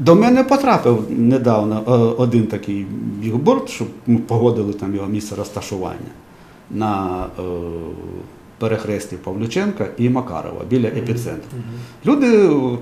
До мене потрапив недавно е, один такий бігборд, щоб ми погодили там його місце розташування на е, перехресті Павлюченка і Макарова біля епіцентру. Люди от,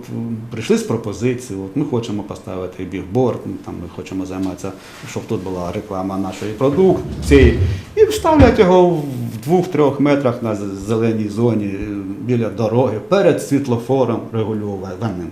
прийшли з пропозицією, от ми хочемо поставити бігборд, ми, там, ми хочемо займатися, щоб тут була реклама нашої продукції. І ставлять його в двох-трьох метрах на зеленій зоні е, біля дороги, перед світлофором регулюваним.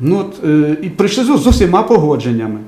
Ну, от, е, і прийшли з усіма погодженнями.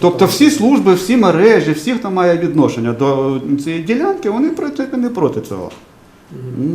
Тобто всі служби, всі мережі, всі, хто має відношення до цієї ділянки, вони принципі не проти цього.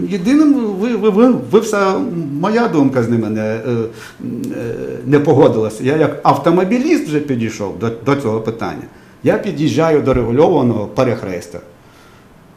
Єдиним, ви, ви, ви, ви все, моя думка з ними не, е, е, не погодилася. Я як автомобіліст вже підійшов до, до цього питання. Я під'їжджаю до регульованого перехрестя.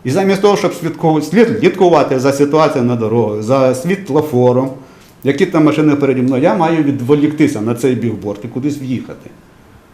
І замість того, щоб слідку- слідкувати за ситуацією на дорозі, за світлофором, які там машини переді мною, я маю відволіктися на цей бігборд і кудись в'їхати.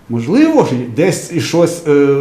Можливо ж, десь і щось е,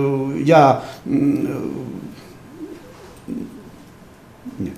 я. е, ні.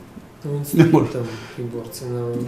Не можу.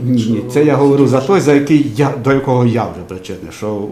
Ні, ні, це я говорю за той, за який я, до якого я вже причетний, що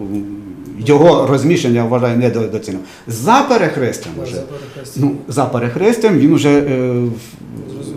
його розміщення я вважаю недоцільним. За перехрестям вже, за перехрестя. ну, за перехрестям він вже е,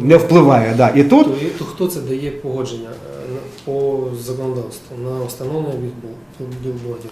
не впливає. Да. І тут То, то хто це дає погодження е, по законодавству на встановлення білбо- білбордів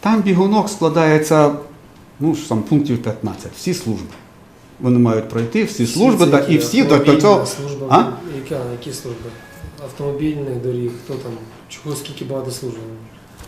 там бігунок складається ну, ж там пунктів 15, всі служби. Вони мають пройти, всі служби, це да, які? і всі до, цього. Служба, А? Яка, які служби? Автомобільних доріг, хто там? Чого скільки багато служб?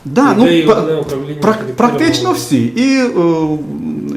Да, ну, Прак- архітектури практично всі. І, е,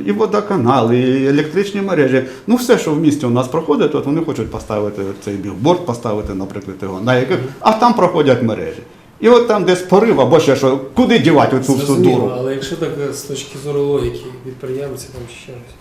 і водоканали, і електричні мережі. Ну, все, що в місті у нас проходить, от вони хочуть поставити цей білборд, поставити, наприклад, його на яких, а там проходять мережі. І от там десь порив, або ще що, куди дівати оцю всю дуру? але якщо так е, з точки зору логіки, підприємці там ще щось.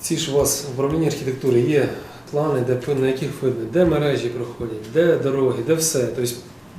Ці ж у вас в управлінні архітектури є плани, де, на яких видно, де мережі проходять, де дороги, де все. Тобто,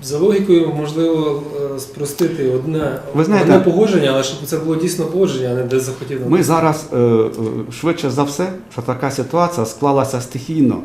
за логікою можливо е, спростити одне, Ви знаєте- одне погодження, але щоб це було дійсно погодження, а не де захотів. Ми зараз е, е, швидше за все, що така ситуація склалася стихійно.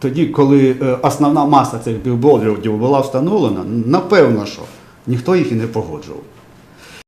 Тоді, коли основна маса цих білбордів була встановлена, напевно, що ніхто їх і не погоджував.